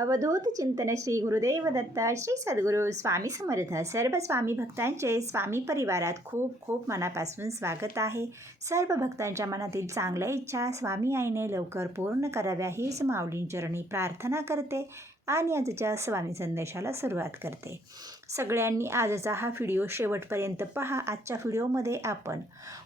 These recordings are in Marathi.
अवधूत चिंतन श्री गुरुदेव दत्त श्री सद्गुरू स्वामी समर्थ. सर्व स्वामी भक्तांचे स्वामी परिवारात खूप खूप मनापासून स्वागत आहे. सर्व भक्तांच्या मनातील चांगल्या इच्छा स्वामी आईने लवकर पूर्ण कराव्या हीच माऊलींचरणी प्रार्थना करते आणि आजच्या स्वामी संदेशाला सुरुवात करते. सगळ्यांनी आजचा हा व्हिडिओ शेवटपर्यंत पहा. आजच्या व्हिडिओमध्ये आपण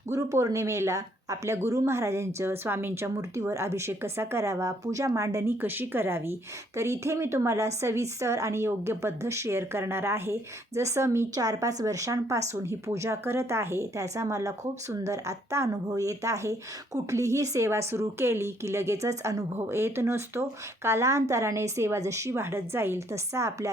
गुरुपौर्णिमेला आपल्या गुरु महाराजांचं स्वामींच्या मूर्तीवर अभिषेक कसा करावा पूजा मांडणी कशी करावी? तर इथे मी तुम्हाला सविस्तर आणि योग्य पद्धत शेअर करणार आहे. जसं मी चार पाच वर्षांपासून ही पूजा करत आहे त्याचा मला खूप सुंदर आत्ता अनुभव येत आहे. कुठलीही सेवा सुरू केली की लगेचच अनुभव येत नसतो. कालांतराने सेवा जशी वाढत जाईल तसा आपल्या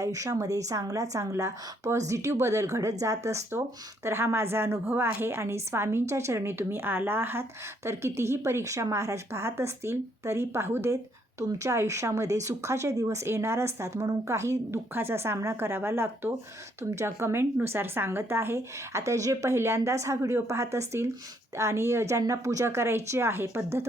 आयुष्यामध्ये चांगला चांगला पॉझिटिव्ह बदल घडत जात असतो. तर हा माझा अनुभव आहे आणि स्वामींच्या चरणी तुम्ही आला आहात. तर कितीही परीक्षा महाराज पाहत असतील तरी पाहू देत तुमच्या आयुष्यामध्ये सुखाचे दिवस येणार असतात म्हणून काही दुःखाचा सामना करावा लागतो. तुमच्या कमेंटनुसार सांगत आहे. आता जे पहिल्यांदाच हा व्हिडिओ पाहत असतील आणि ज्यांना पूजा करायची आहे पद्धत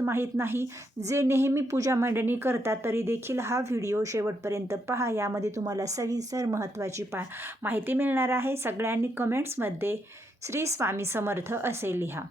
माहीत नाही जे नेहमी पूजा मांडणी करतात तरी देखील हा व्हिडिओ शेवटपर्यंत पहा. यामध्ये तुम्हाला सविस्तर महत्त्वाची पा माहिती मिळणार आहे. सगळ्यांनी कमेंट्समध्ये श्री स्वामी समर्थ असे लिहा.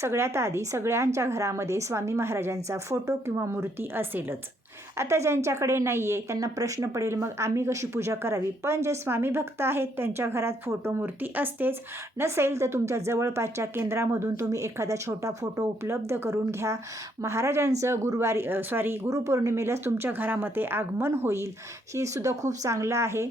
सगळ्यात आधी सगळ्यांच्या घरामध्ये स्वामी महाराजांचा फोटो किंवा मूर्ती असेलच. आता ज्यांच्याकडे नाही आहे त्यांना प्रश्न पडेल मग आम्ही कशी पूजा करावी? पण जे स्वामी भक्त आहेत त्यांच्या घरात फोटो मूर्ती असतेच. नसेल तर तुमच्या जवळपासच्या केंद्रामधून तुम्ही एखादा छोटा फोटो उपलब्ध करून घ्या. महाराजांचं गुरुवारी सॉरी गुरुपौर्णिमेलाच तुमच्या घरामध्ये आगमन होईल. ही सुद्धा खूप चांगलं आहे.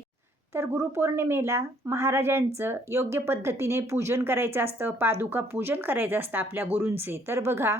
तर गुरुपौर्णिमेला महाराजांचं योग्य पद्धतीने पूजन करायचं असतं पादुका पूजन करायचं असतं आपल्या गुरूंचे. तर बघा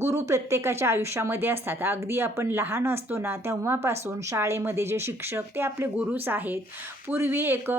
गुरु प्रत्येकाच्या आयुष्यामध्ये असतात. अगदी आपण लहान असतो ना तेव्हापासून शाळेमध्ये जे शिक्षक ते आपले गुरुच आहेत. पूर्वी एक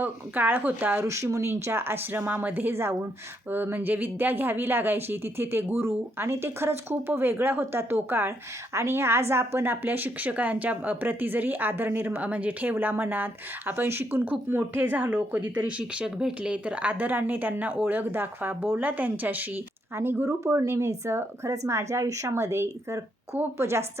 काळ होता ऋषीमुनींच्या आश्रमामध्ये जाऊन म्हणजे विद्या घ्यावी लागायची. तिथे ते गुरु आणि ते खरंच खूप वेगळा होता तो काळ. आणि आज आपण आपल्या शिक्षकांच्या प्रति जरी आदर निर्मा म्हणजे ठेवला मनात आपण शिकून खूप मोठे झालो कधीतरी शिक्षक भेटले तर आदराने त्यांना ओळख दाखवा बोला त्यांच्याशी. आणि गुरुपौर्णिमेचं खरंच माझ्या आयुष्यामध्ये तर खूप जास्त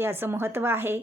याचं महत्त्व आहे.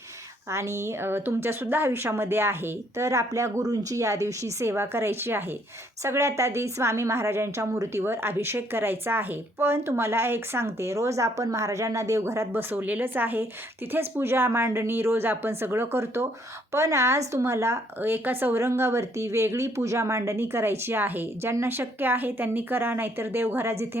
आणि तुमच्यासुद्धा आयुष्यामध्ये आहे तर आपल्या गुरूंची या दिवशी सेवा करायची आहे. सगळ्यात आधी स्वामी महाराजांच्या मूर्तीवर अभिषेक करायचा आहे. पण तुम्हाला एक सांगते रोज आपण महाराजांना देवघरात बसवलेलंच आहे. तिथेच पूजा मांडणी रोज आपण सगळं करतो. पण आज तुम्हाला एका चौरंगावरती वेगळी पूजा मांडणी करायची आहे. ज्यांना शक्य आहे त्यांनी करा नाहीतर देवघरात जिथे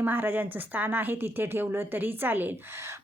महाराजांचं स्थान आहे तिथे ठेवलं तरी चालेल.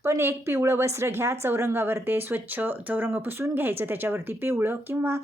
पण एक पिवळं वस्त्र घ्या चौरंगावर ते स्वच्छ चौरंग पुसून घ्यायचं त्याच्यावरती पिवळं किंवा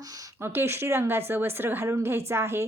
केशरी रंगाचं वस्त्र घालून घ्यायचं आहे.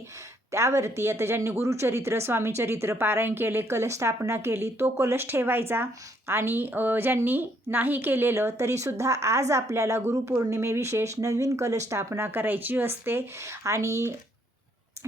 त्यावरती आता ज्यांनी गुरुचरित्र स्वामीचरित्र पारायण केले कलश स्थापना केली तो कलश ठेवायचा आणि ज्यांनी नाही केलेलं तरीसुद्धा आज आपल्याला गुरुपौर्णिमेविशेष नवीन कलश स्थापना करायची असते आणि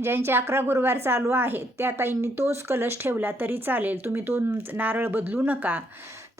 ज्यांचे अकरा गुरुवार चालू आहेत त्या ताईंनी तोच कलश ठेवला तरी चालेल. तुम्ही तो नारळ बदलू नका.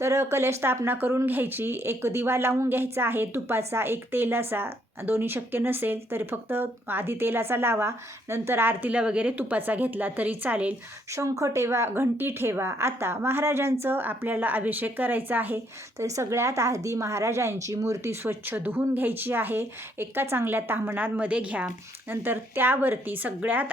तर कलश स्थापना करून घ्यायची. एक दिवा लावून घ्यायचा आहे. तुपाचा एक तेलाचा. दोन्ही शक्य नसेल तरी फक्त आधी तेलाचा लावा. नंतर आरतीला वगैरे तुपाचा घेतला तरी चालेल. शंख ठेवा घंटी ठेवा. आता महाराजांचं आपल्याला अभिषेक करायचा आहे. तर सगळ्यात आधी महाराजांची मूर्ती स्वच्छ धुवून घ्यायची आहे. एका चांगल्या तामणांमध्ये घ्या. नंतर त्यावरती सगळ्यात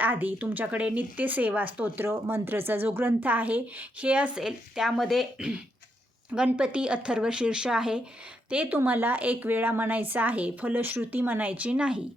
आधी तुमच्याकडे नित्यसेवा स्तोत्र मंत्रचा जो ग्रंथ आहे हे असेल. त्यामध्ये गणपती अथर्व शीर्ष आहे. ते तुम्हाला एक वेळा म्हणायचं आहे फलश्रुती म्हणायची नाही.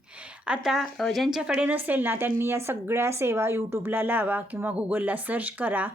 आता ज्यांच्याकडे नसेल ना त्यांनी या सगळ्या सेवा यूट्यूबला लावा किंवा गुगलला सर्च करा.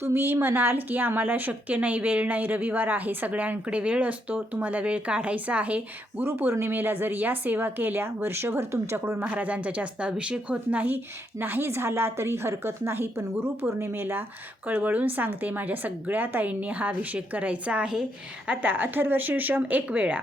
तुम्ही म्हणाल की आम्हाला शक्य नाही वेळ नाही रविवार आहे सगळ्यांकडे वेळ असतो तुम्हाला वेळ काढायचा आहे. गुरुपौर्णिमेला जर या सेवा केल्या वर्षभर तुमच्याकडून महाराजांचा जास्त अभिषेक होत नाही. नाही झाला तरी हरकत नाही पण गुरुपौर्णिमेला कळवळून सांगते माझ्या सगळ्या ताईंनी हा अभिषेक करायचा आहे. आता अथर्व शीर्षम एक एक वेळा.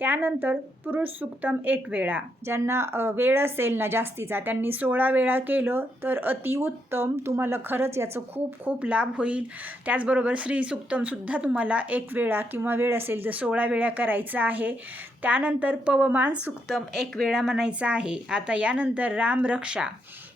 त्यानंतर पुरुष सुक्तम एक वेळा. ज्यांना वेळ असेल ना जास्तीचा त्यांनी सोळा वेळा केलं तर अतिउत्तम तुम्हाला खरंच याचं खूप खूप लाभ होईल. त्याचबरोबर स्त्री सुक्तमसुद्धा तुम्हाला एक वेळा किंवा वेळ असेल तर सोळा वेळा करायचं आहे. त्यानंतर पवमान सुक्तम एक वेळा म्हणायचं आहे. आता यानंतर रामरक्षा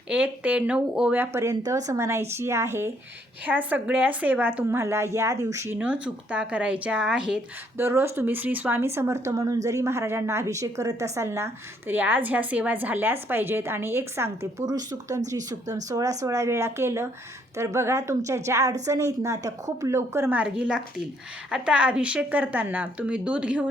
एक ते नऊ ओव्यापर्यंतच म्हणायची आहे. ह्या सगळ्या सेवा तुम्हाला या दिवशी न चुकता करायच्या आहेत. दररोज तुम्ही श्री स्वामी समर्थ म्हणून जरी महाराजांना अभिषेक करत असाल ना तरी आज ह्या सेवा झाल्याच पाहिजेत. आणि एक सांगते पुरुष सुक्तम स्त्री सुक्तम सोळा सोळा वेळा केलं तर बघा तुमच्या ज्या अडचणी आहेत ना त्या खूप लवकर मार्गी लागतील. आता अभिषेक करताना तुम्ही दूध घेऊ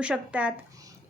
शकतात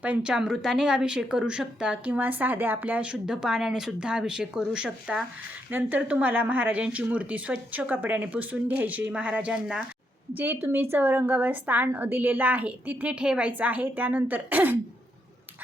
पंचामृताने अभिषेक करू शकता किंवा साध्या आपल्या शुद्ध पाण्याने सुद्धा अभिषेक करू शकता. नंतर तुम्हाला महाराजांची मूर्ती स्वच्छ कपड्याने पुसून घ्यायची. महाराजांना जे तुम्ही चौरंगावर स्थान दिलेलं आहे तिथे ठेवायचं आहे. त्यानंतर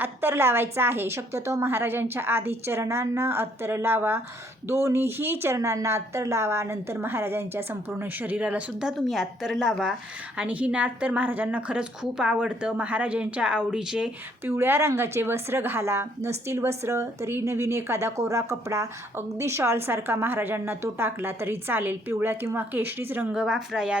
अत्तर लावायचं आहे. शक्यतो महाराजांच्या आधी चरणांना अत्तर लावा. दोन्हीही चरणांना अत्तर लावा. नंतर महाराजांच्या संपूर्ण शरीराला सुद्धा तुम्ही अत्तर लावा. आणि ही नात तर महाराजांना खरंच खूप आवडतं. महाराजांच्या आवडीचे पिवळ्या रंगाचे वस्त्र घाला. नसतील वस्त्र तरी नवीन एखादा कोरा कपडा अगदी शॉलसारखा महाराजांना तो टाकला तरी चालेल. पिवळ्या किंवा केशरीच रंग वापरा या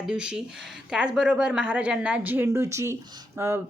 दिवशी. त्याचबरोबर महाराजांना झेंडूची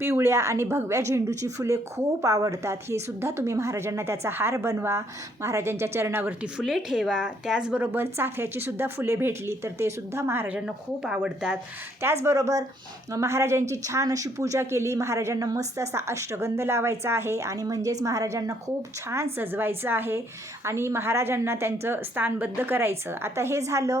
पिवळ्या आणि भगव्या झेंडूची फुले खूप खूप आवडतात. हे सुद्धा तुम्ही महाराजांना त्याचा हार बनवा महाराजांच्या चरणावरती फुले ठेवा त्याचबरोबर चाफ्याची सुद्धा फुले भेटली तर ते सुद्धा महाराजांना खूप आवडतात. त्याचबरोबर महाराजांची छान अशी पूजा केली महाराजांना मस्त असा अष्टगंध लावायचा आहे आणि म्हणजेच महाराजांना खूप छान सजवायचं आहे आणि महाराजांना त्यांचं स्थानबद्ध करायचं. आता हे झालं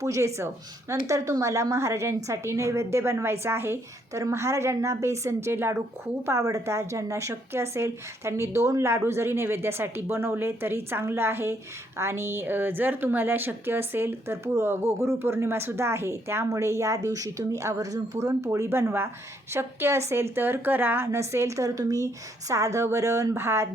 पूजेचं. नंतर तुम्हाला महाराजांसाठी नैवेद्य बनवायचं आहे. तर महाराजांना बेसनचे लाडू खूप आवडतात. ज्यांना शक्य असेल त्यांनी दोन लाडू जरी नैवेद्यासाठी बनवले तरी चांगलं आहे. आणि जर तुम्हाला शक्य असेल तर पु गो गुरुपौर्णिमासुद्धा आहे. त्यामुळे या दिवशी तुम्ही आवर्जून पुरणपोळी बनवा. शक्य असेल तर करा. नसेल तर तुम्ही साधं वरण भात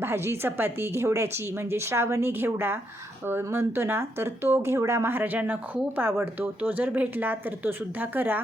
भाजी चपाती घेवड्याची म्हणजे श्रावणी घेवडा म्हणतो ना तर तो घेवडा महाराजांना खूप आवडतो. तो जर भेटला तर तो सुद्धा करा.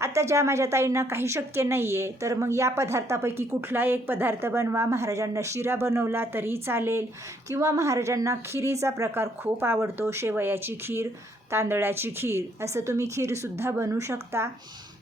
आता ज्या माझ्या ताईंना काही शक्य नाही आहे तर मग या पदार्थापैकी कुठला एक पदार्थ बनवा. महाराजांना शिरा बनवला तरी चालेल. किंवा महाराजांना खिरीचा प्रकार खूप आवडतो शेवयाची खीर तांदळाची खीर असं तुम्ही खीरसुद्धा बनवू शकता.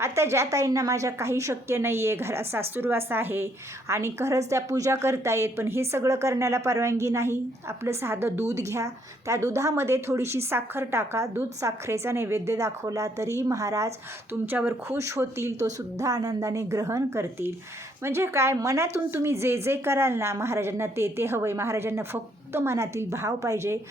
आता ज्या ताईंना माझ्या काही शक्य नाही आहे घरात सासूरवास आहे आणि खरंच त्या पूजा करता येत पण हे सगळं करण्याला परवानगी नाही. आपलं साधं दूध घ्या. त्या दुधामध्ये थोडीशी साखर टाका. दूध साखरेचा नैवेद्य दाखवला तरी महाराज तुमच्यावर खुश होतील तो सुद्धा आनंदाने ग्रहण करतील. म्हणजे काय मनातून तुम्ही जे जे कराल ना महाराजांना ते ते हवं आहे महाराजांना फक्त मनातील भाव पाहिजे.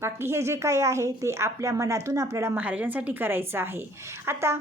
बाकी हे जे काही आहे ते आपल्या मनातून आपल्याला महाराजांसाठी करायचं आहे. आता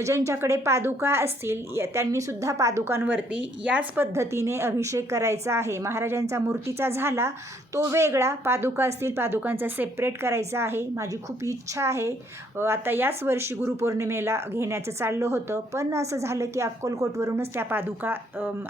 ज्यांच्याकडे पादुका असतील या- त्यांनी सुद्धा पादुकांवरती याच पद्धतीने अभिषेक करायचा आहे. महाराजांचा मूर्तीचा झाला तो वेगळा. पादुका असतील पादुकांचा सेपरेट करायचा आहे. माझी खूप इच्छा आहे. आता याच वर्षी गुरुपौर्णिमेला घेण्याचं चाललं होतं. पण असं झालं की अक्कलकोटवरूनच त्या पादुका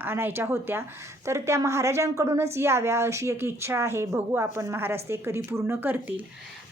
आणायच्या होत्या. तर त्या महाराजांकडूनच याव्या अशी एक इच्छा आहे. बघू आपण महाराज ते कधी पूर्ण करतील.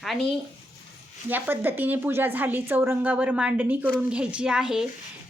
आणि या पद्धतीने पूजा झाली चौरंगावर मांडणी करून घ्यायची आहे.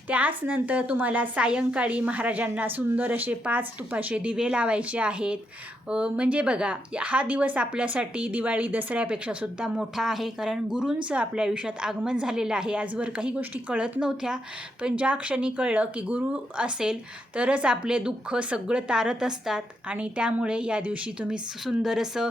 त्याच नंतर तुम्हाला सायंकाळी महाराजांना सुंदर असे पाच तुपाचे दिवे लावायचे आहेत. म्हणजे बघा हा दिवस आपल्यासाठी दिवाळी दसऱ्यापेक्षा सुद्धा मोठा आहे. कारण गुरूंचं आपल्या आयुष्यात आगमन झालेलं आहे. आजवर काही गोष्टी कळत नव्हत्या. पण ज्या क्षणी कळलं की गुरु असेल तरच आपले दुःख सगळं तारत असतात. आणि त्यामुळे या दिवशी तुम्ही सुंदर असं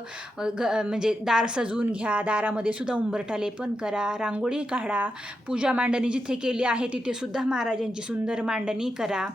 ग म्हणजे दार सजवून घ्या. दारामध्ये सुद्धा उंबरठा लेपन करा. रांगोळी काढा. पूजा मांडणी जिथे केली आहे तिथे सुद्धा महाराजांची सुंदर मांडणी करा.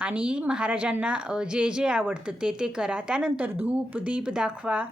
आणि महाराजांना जे जे आवडतं ते ते करा. त्यानंतर धूप दीप दाखवा.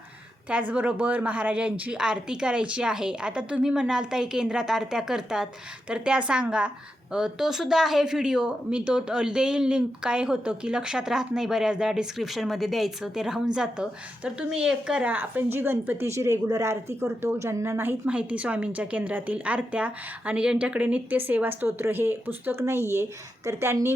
त्याचबरोबर महाराजांची आरती करायची आहे. आता तुम्ही म्हणाल ताई केंद्रात आरत्या करतात तर त्या सांगा. तोसुद्धा तो सुद्धा आहे व्हिडिओ मी तो देईल लिंक काय होतं की लक्षात राहत नाही बऱ्याचदा डिस्क्रिप्शनमध्ये द्यायचं ते राहून जातं. तर तुम्ही एक करा आपण जी गणपतीची रेग्युलर आरती करतो ज्यांना नाहीत माहिती स्वामींच्या केंद्रातील आरत्या आणि ज्यांच्याकडे नित्य सेवा स्तोत्र हे पुस्तक नाही आहे तर त्यांनी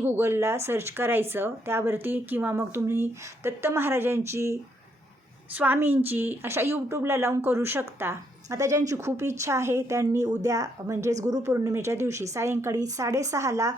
गुगलला सर्च करायचं. त्यावरती किंवा मग तुम्ही दत्त महाराजांची स्वामींची अशा यूट्यूबला लावून करू शकता. आता ज्यांची खूप इच्छा आहे त्यांनी उद्या म्हणजेच गुरुपौर्णिमेच्या दिवशी सायंकाळी साडेसहाला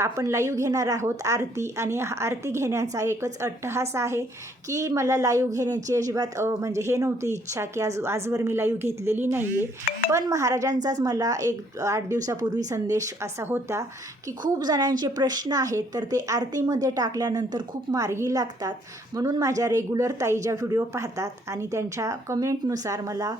आपण लाईव्ह घेणार आहोत आरती. आणि हा आरती घेण्याचा एकच अट्टहास आहे की मला लाईव्ह घेण्याची अजिबात म्हणजे हे नव्हती इच्छा की आज आजवर मी लाईव्ह घेतलेली नाही आहे पण महाराजांचाच मला एक आठ दिवसापूर्वी संदेश असा होता की खूप जणांचे प्रश्न आहेत तर ते आरतीमध्ये टाकल्यानंतर खूप मार्गी लागतात. म्हणून माझ्या रेग्युलर ताई ज्या व्हिडिओ पाहतात आणि त्यांच्या कमेंटनुसार मला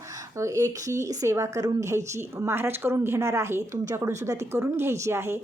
एक ही सेवा करून घ्यायची महाराज करून घेणार आहे तुमच्याकडून सुद्धा ती करून घ्यायची आहे.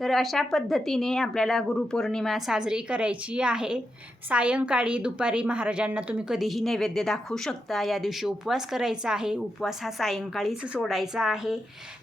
तर अशा पद्धतीने आपल्याला गुरुपौर्णिमा साजरी करायची आहे. सायंकाळी दुपारी महाराजांना तुम्ही कधीही नैवेद्य दाखवू शकता. या दिवशी उपवास करायचा आहे. उपवास हा सायंकाळीच सोडायचा आहे.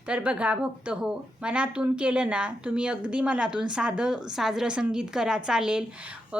तर बघा भक्त हो मनातून केलं ना तुम्ही अगदी मनातून साधं साजरं संगीत करा चालेल.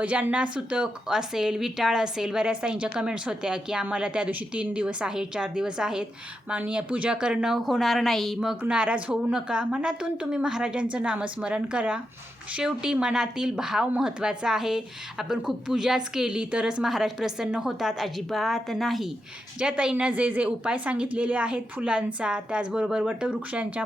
ज्यांना सुतक असेल विटाळ असेल बऱ्याच ताईंच्या कमेंट्स होत्या की आम्हाला त्या दिवशी तीन दिवस आहेत चार दिवस आहेत. माननीय पूजा करणं होणार नाही. मग नाराज होऊ नका. मनातून तुम्ही महाराजांचं नामस्मरण करा. शेवटी मनातील भाव महत्त्वाचा आहे. आपण खूप पूजाच केली तरच महाराज प्रसन्न होतात. अजिबात नाही. ज्या ताईंना जे जे उपाय सांगितलेले आहेत फुलांचा त्याचबरोबर वटवृक्षांच्या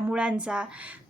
मुळांचा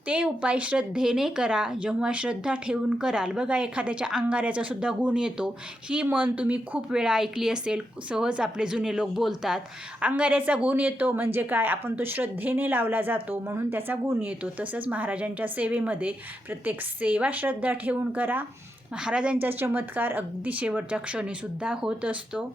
ते उपाय श्रद्धेने करा. जेव्हा श्रद्धा ठेवून कराल. बघा एखाद्याच्या अंगाऱ्याचा सुद्धा गुण येतो. ही मन तुम्ही खूप वेळा ऐकली असेल. सहज आपले जुने लोक बोलतात. अंगाऱ्याचा गुण येतो म्हणजे काय? आपण तो श्रद्धेने लावला जातो म्हणून त्याचा गुण येतो. तसंच महाराजांच्या सेवेमध्ये प्रत्येक सेवा श्रद्धा ठेवून करा. महाराजांचा चमत्कार अगदी शेवटच्या क्षणीसुद्धा होत असतो.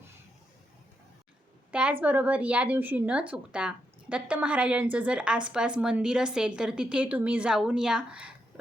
त्याचबरोबर या दिवशी न चुकता दत्त महाराजांचं जर आसपास मंदिर असेल तर तिथे तुम्ही जाऊन या.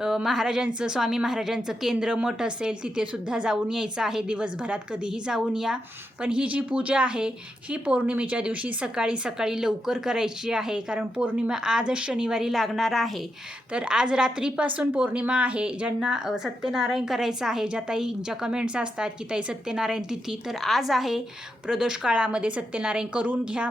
महाराजांचं स्वामी महाराजांचं केंद्र मठ असेल तिथे सुद्धा जाऊन यायचं आहे. दिवसभरात कधीही जाऊन या. पण ही जी पूजा आहे ही पौर्णिमेच्या दिवशी सकाळी सकाळी लवकर करायची आहे. कारण पौर्णिमा आजच शनिवारी लागणार आहे. तर आज रात्रीपासून पौर्णिमा आहे. ज्यांना सत्यनारायण करायचं आहे ज्या ताईंच्या कमेंट्स असतात की ताई सत्यनारायण तिथी. तर आज आहे. प्रदोष काळामध्ये सत्यनारायण करून घ्या.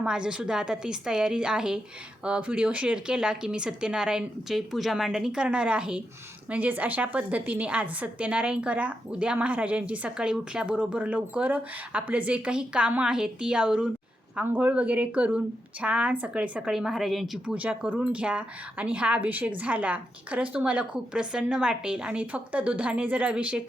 माझंसुद्धा आता तीच तयारी आहे. व्हिडिओ शेअर केला की मी सत्यनारायणची पूजा मांडणी करणार आहे. म्हणजेच अशा पद्धतीने आज सत्यनारायण करा. उद्या महाराजांची सकाळी उठल्याबरोबर लवकर आपलं जे काही कामं आहेत ती आवरून आंघोळ वगैरे करून छान सकाळी सकाळी महाराजांची पूजा करून घ्या. आणि हा अभिषेक झाला की खरंच तुम्हाला खूप प्रसन्न वाटेल. आणि फक्त दुधाने जर अभिषेक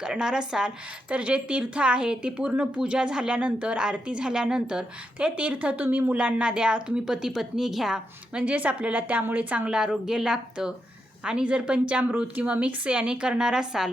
करणार असाल तर जे तीर्थ आहे ते पूर्ण पूजा झाल्यानंतर आरती झाल्यानंतर ते तीर्थ तुम्ही मुलांना द्या तुम्ही पती पत्नी घ्या. म्हणजेच आपल्याला त्यामुळे चांगलं आरोग्य लाभतं आणि जर पंचामृत किंवा मिक्स याने करणार असाल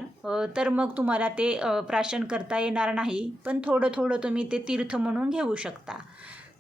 तर मग तुम्हाला ते प्राशन करता येणार नाही. पण थोडं थोडं तुम्ही ते तीर्थ म्हणून घेऊ शकता.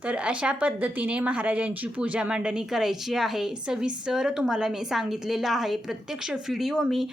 तर अशा पद्धतीने महाराजांची पूजा मांडणी करायची आहे. सविस्तर तुम्हाला मी सांगितलेलं आहे. प्रत्यक्ष व्हिडिओ मी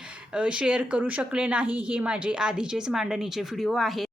शेअर करू शकले नाही. हे माझे आधीचेच मांडणीचे व्हिडिओ आहेत.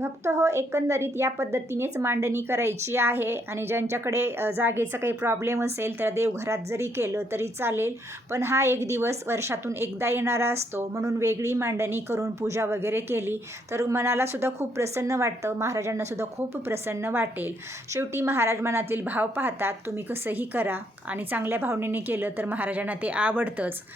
भक्त हो एकंदरीत या पद्धतीनेच मांडणी करायची आहे आणि ज्यांच्याकडे जागेचं जागेचा काही प्रॉब्लेम असेल तर देवघरात जरी केलं तरी चालेल. पण हा एक दिवस वर्षातून एकदा येणारा असतो. म्हणून वेगळी मांडणी करून पूजा वगैरे केली तर मनालासुद्धा खूप प्रसन्न वाटतं. महाराजांनासुद्धा खूप प्रसन्न वाटेल. शेवटी महाराज मनातील भाव पाहतात तुम्ही कसंही करा आणि चांगल्या भावनेने केलं तर महाराजांना ते आवडतंच.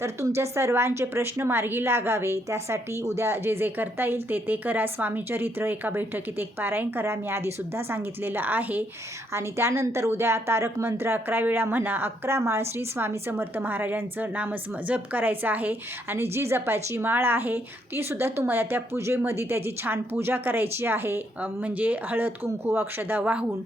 तर तुमच्या सर्वांचे प्रश्न मार्गी लागावे. त्यासाठी उद्या जे जे करता येईल ते ते करा. स्वामी एका बैठकीत. एक पारायण करा मी आधीसुद्धा सांगितलेलं आहे. आणि त्यानंतर उद्या तारक मंत्र अकरा वेळा म्हणा अकरा माळ श्री स्वामी समर्थ महाराजांचं नामस्म जप करायचं आहे. आणि जी जपाची माळ आहे तीसुद्धा तुम्हाला त्या पूजेमध्ये त्याची छान पूजा करायची आहे. म्हणजे हळद कुंकू अक्षदा वाहून.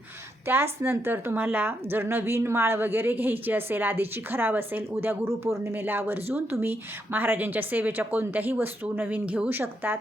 त्याच नंतर तुम्हाला जर नवीन माळ वगैरे घ्यायची असेल आधीची खराब असेल उद्या गुरुपौर्णिमेला आवर्जून तुम्ही महाराजांच्या सेवेच्या कोणत्याही वस्तू नवीन घेऊ शकतात.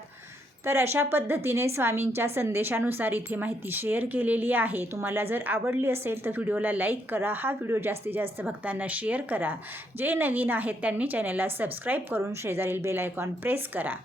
तर अशा पद्धतीने स्वामींच्या संदेशानुसार इथे माहिती शेअर केलेली आहे. तुम्हाला जर आवडली असेल तर व्हिडिओला लाईक करा हा व्हिडिओ जास्तीत जास्त भक्तांना शेअर करा. जे नवीन आहेत त्यांनी चॅनलला सबस्क्राईब करून शेजारील बेल आयकॉन प्रेस करा.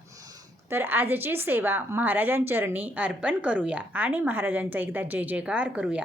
तर आजची सेवा महाराजांचरणी अर्पण करूया आणि महाराजांचा एकदा जय जयकार करूया.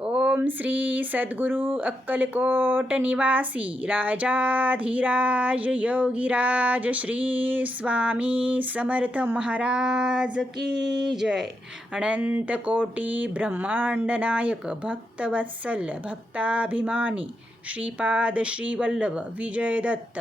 ओम श्री सद्गुरु अक्कलकोट निवासी राजाधीराज योगीराज श्री स्वामी समर्थ महाराज की जय. अनंत कोटी ब्रह्मांड नायक भक्तवत्सल भक्ताभिमानी श्रीपाद श्रीवल्लभ विजय दत्त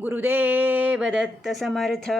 गुरुदेव दत्त समर्थ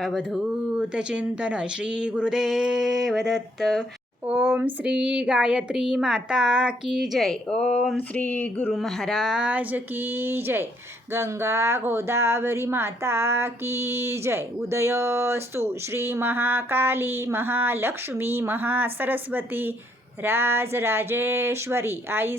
अवधूत चिंतन श्री गुरुदेव दत्त ओम श्री गायत्री माता की जय। ओम श्री गुरु महाराज की जय। गंगा गोदावरी माता की जय। उदयस्तु श्री महाकाली महालक्ष्मी महासरस्वती राजराजेश्वरी आई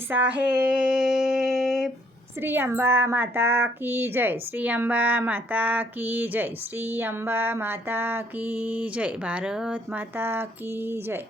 साहेब श्री अंबा माता की जय। श्री अंबा माता की जय। श्री अंबा माता की जय। भारत माता की जय।